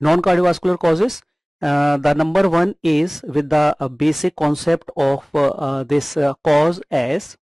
non-cardiovascular causes. Uh, the number one is with the uh, basic concept of uh, uh this uh, cause as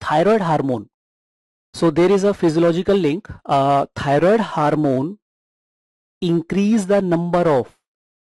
thyroid hormone. So there is a physiological link. Uh, thyroid hormone increase the number of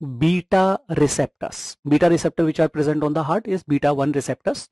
beta receptors. Beta receptor which are present on the heart is beta 1 receptors.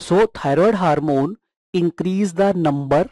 So thyroid hormone increase the number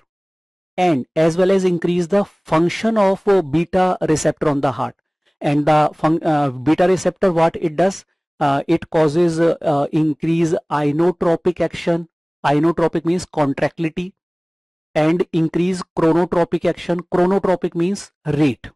and as well as increase the function of beta receptor on the heart. And the uh, beta receptor what it does uh, it causes uh, increase inotropic action. Inotropic means contractility. And increase chronotropic action. Chronotropic means rate.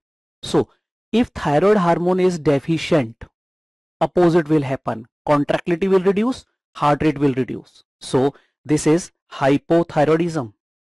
So if thyroid hormone is deficient opposite will happen. Contractility will reduce heart rate will reduce. So this is hypothyroidism